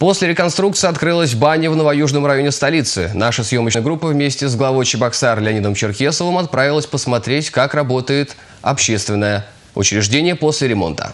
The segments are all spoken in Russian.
После реконструкции открылась баня в новоюжном районе столицы. Наша съемочная группа вместе с главой Чебоксар Леонидом Черкесовым отправилась посмотреть, как работает общественное учреждение после ремонта.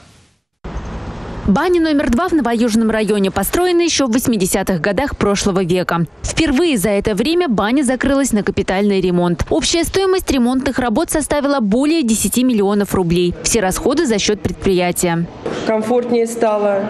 Баня номер два в Новоюжном районе построена еще в 80-х годах прошлого века. Впервые за это время баня закрылась на капитальный ремонт. Общая стоимость ремонтных работ составила более 10 миллионов рублей. Все расходы за счет предприятия. Комфортнее стало,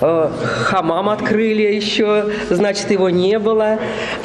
э, хамам открыли еще, значит, его не было,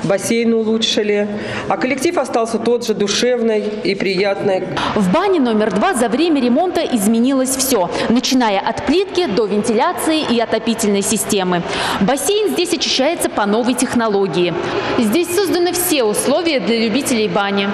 бассейн улучшили. А коллектив остался тот же, душевный и приятный. В бане номер два за время ремонта изменилось все, начиная от плитки до вентиляции и отопительной системы. Бассейн здесь очищается по новой технологии. Здесь созданы все условия для любителей бани.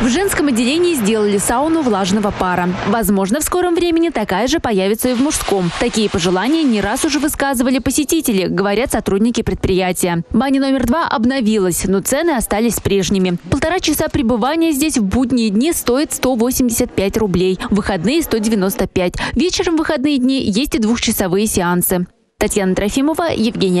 В женском отделении сделали сауну влажного пара. Возможно, в скором времени такая же появится и в мужском. Такие пожелания не раз уже высказывали посетители, говорят сотрудники предприятия. Баня номер два обновилась, но цены остались прежними. Полтора часа пребывания здесь в будние дни стоит 185 рублей, выходные 195. Вечером в выходные дни есть и двухчасовые сеансы. Татьяна Трофимова, Евгений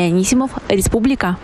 Анисимов, Республика.